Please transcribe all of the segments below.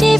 शि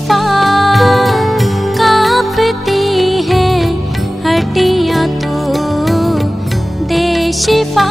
कापति है ह तो। दे शिफ़ा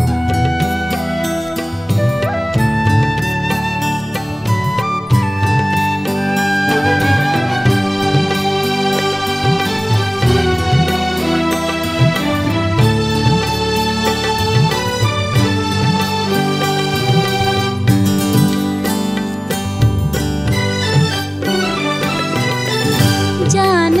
Aku.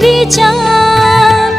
मेरी जान।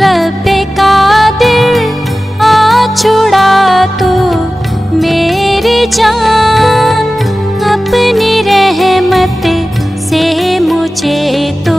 रब का दिल आ छुड़ा तू तो मेरी जान। अपनी रहमत से मुझे तो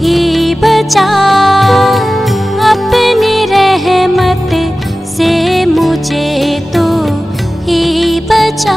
ही बचा। अपनी रहमत से मुझे तो ही बचा।